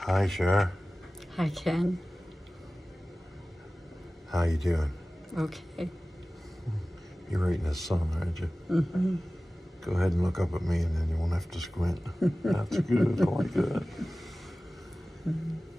Hi, Cher. Hi, Ken. How you doing? Okay. You're reading a song, aren't you? Mm-hmm. Go ahead and look up at me, and then you won't have to squint. That's good. I like that.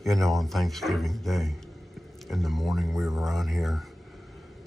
You know, on Thanksgiving Day, in the morning we were on here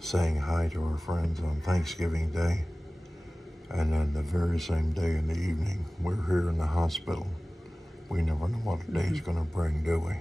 saying hi to our friends on Thanksgiving Day. And then the very same day in the evening, we're here in the hospital. We never know what a day's going to bring, do we?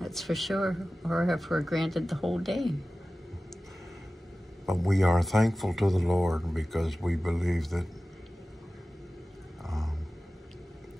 That's for sure. Or if we're granted the whole day. But we are thankful to the Lord because we believe that um,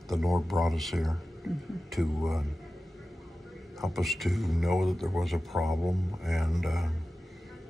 the Lord brought us here to um, help us to know that there was a problem and um,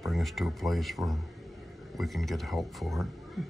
bring us to a place where we can get help for it.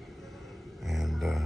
And uh,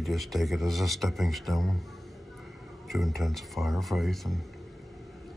we just take it as a stepping stone to intensify our faith and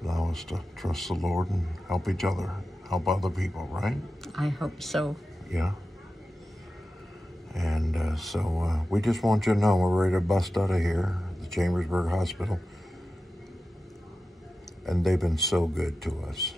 allow us to trust the Lord and help each other, help other people, right? I hope so. Yeah. And uh, so uh, we just want you to know we're ready to bust out of here, the Chambersburg Hospital. And they've been so good to us.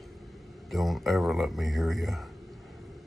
Don't ever let me hear you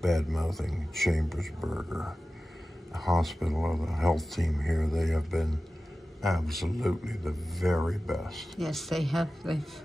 bad mouthing Chambersburg hospital or the health team here. They have been absolutely the very best. Yes, they have. They've,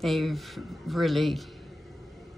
they've really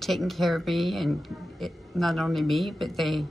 taken care of me, and it, not only me, but they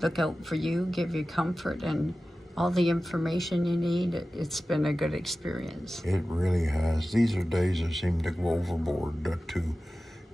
look out for you, give you comfort, and all the information you need. It's been a good experience. It really has. These are days that seem to go overboard to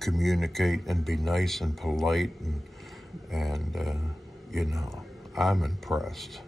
communicate and be nice and polite, and and uh, you know, I'm impressed.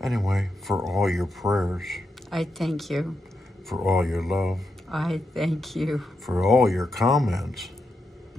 Anyway, for all your prayers, I thank you. for all your love, I thank you. for all your comments.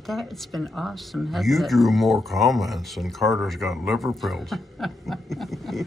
That's been awesome, hasn't You it? drew more comments than Carter's got liver pills.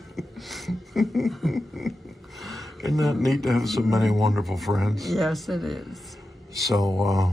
Isn't that neat to have so many wonderful friends? Yes, it is. So uh,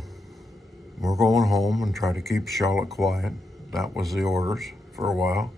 we're going home and try to keep Charlotte quiet. That was the orders for a while.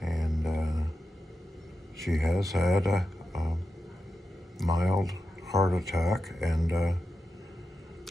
And uh, she has had a, a mild heart attack. And uh,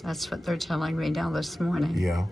That's what they're telling me now this morning. yeah,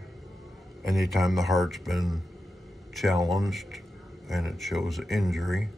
anytime the heart's been challenged and it shows injury,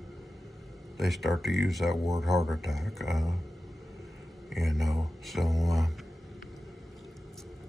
they start to use that word heart attack. Uh, you know, so uh,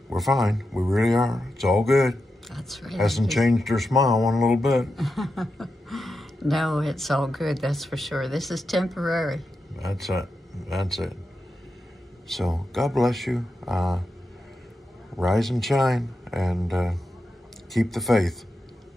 we're fine. We really are. It's all good. That's right. Hasn't changed her smile one little bit. No, it's all good, that's for sure. This is temporary. That's it. That's it. So God bless you. Uh, rise and shine, and uh, keep the faith,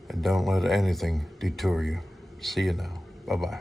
and don't let anything detour you. See you now. Bye bye.